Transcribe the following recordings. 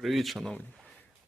Привіт, шановні.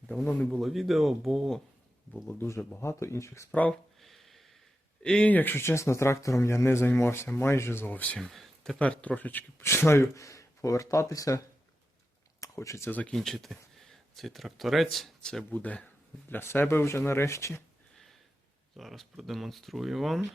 Давно не було відео, бо було дуже багато інших справ. І, якщо чесно, трактором я не займався майже зовсім. Тепер трошечки починаю повертатися. Хочеться закінчити цей тракторець. Це буде для себе вже нарешті. Зараз продемонструю вам.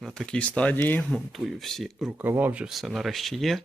На такій стадії монтую всі рукава, вже все нарешті є.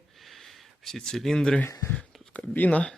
Всі циліндри. Тут кабіна.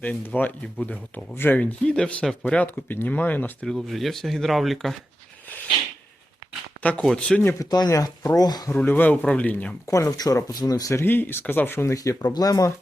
День-два і буде готово. Вже він їде, все в порядку, піднімає, на стрілу вже є вся гідравліка. Так от, сьогодні питання про рульове управління. Буквально вчора подзвонив Сергій і сказав, що в них є проблема.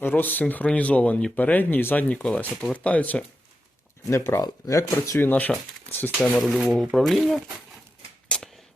Розсинхронізовані передні і задні колеса. Повертаються неправильно. Як працює наша система рульового управління?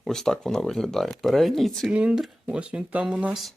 Ось так вона виглядає. Передній циліндр, ось він там у нас.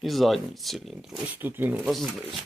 І задній циліндр. Ось тут він у нас знизу.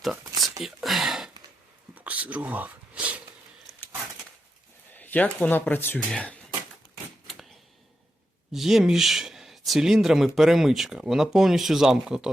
Так, це я буксирував. Як вона працює? Є між циліндрами перемичка. Вона повністю замкнута.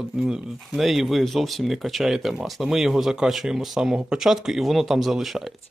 В неї ви зовсім не качаєте масло. Ми його закачуємо з самого початку і воно там залишається.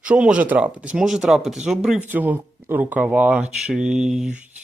Що може трапитись? Може трапитись обрив цього рукава, чи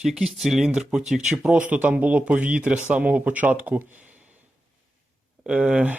якийсь циліндр потік, чи просто там було повітря з самого початку. Е,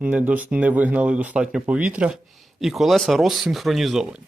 не, вигнали достатньо повітря. І колеса розсинхронізовані.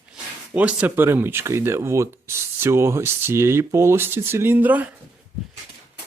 Ось ця перемичка йде от з, цього, з цієї полості циліндра.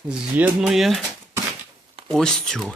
З'єднує ось цю.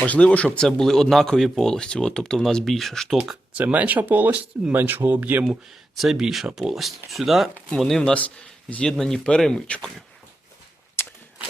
Важливо, щоб це були однакові полості. От, тобто в нас більше шток це менша полость, меншого об'єму це більша полость. Сюди вони в нас з'єднані перемичкою.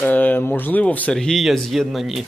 Е, можливо, в Сергія з'єднані.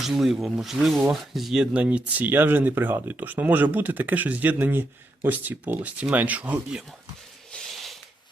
Можливо, можливо, з'єднані ці. Я вже не пригадую точно. Може бути таке, що з'єднані ось ці полості меншого об'єму.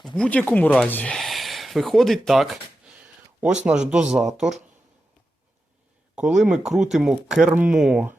В будь-якому разі, виходить так. Ось наш дозатор. Коли ми крутимо кермо,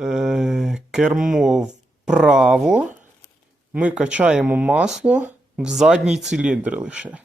е, кермо вправо, ми качаємо масло в задній циліндр лише.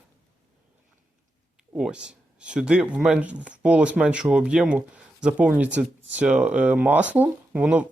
Ось. Сюди в, мен... в полость меншого об'єму заповнюється е, маслом. Воно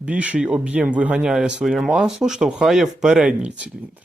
більший об'єм виганяє своє масло, штовхає в передній циліндр.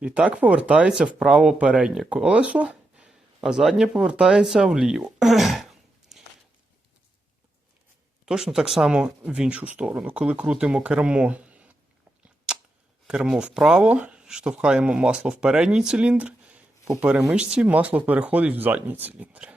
І так повертається вправо переднє колесо, а заднє повертається вліво. Точно так само в іншу сторону. Коли крутимо кермо, кермо вправо, штовхаємо масло в передній циліндр, по перемичці масло переходить в задній циліндр.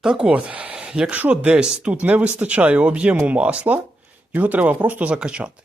Так от, якщо десь тут не вистачає об'єму масла, його треба просто закачати.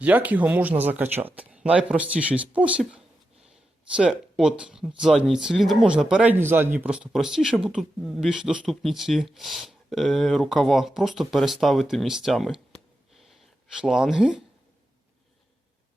Як його можна закачати? Найпростіший спосіб це от задній циліндр, можна передній, задній просто простіше, бо тут більш доступні ці е, рукава. Просто переставити місцями шланги.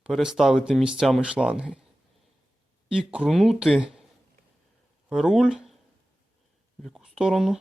Переставити місцями шланги. І крунути руль в яку сторону?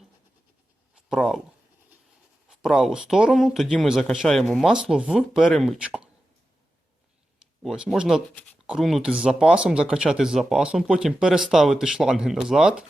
Вправо. В праву сторону, тоді ми закачаємо масло в перемичку. Ось, можна крунути з запасом, закачати з запасом, потім переставити шланги назад.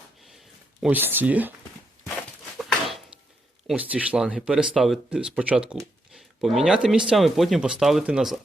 Ось ці. Ось ці шланги. Переставити спочатку поміняти місцями, потім поставити назад.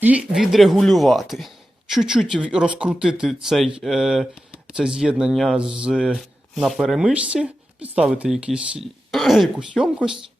І відрегулювати. Чуть-чуть розкрутити цей, е, це з'єднання з, на перемичці, підставити якісь, якусь йомкость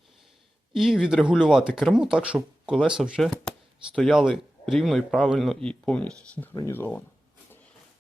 і відрегулювати кермо так, щоб колеса вже стояли рівно і правильно і повністю синхронізовано.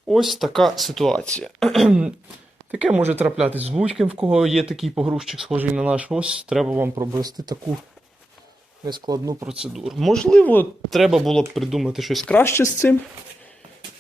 Ось така ситуація. Таке може траплятись з будь-ким, в кого є такий погрузчик, схожий на наш. Ось треба вам провести таку нескладну процедуру. Можливо, треба було б придумати щось краще з цим.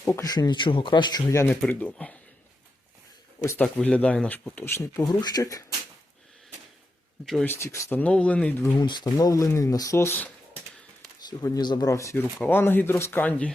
Поки що нічого кращого я не придумав. Ось так виглядає наш поточний погрузчик. Джойстик встановлений, двигун встановлений, насос. Сьогодні забрав всі рукава на гідросканді.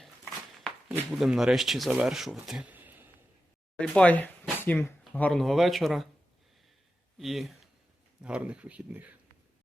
І будемо нарешті завершувати. Бай-бай! Всім гарного вечора і гарних вихідних.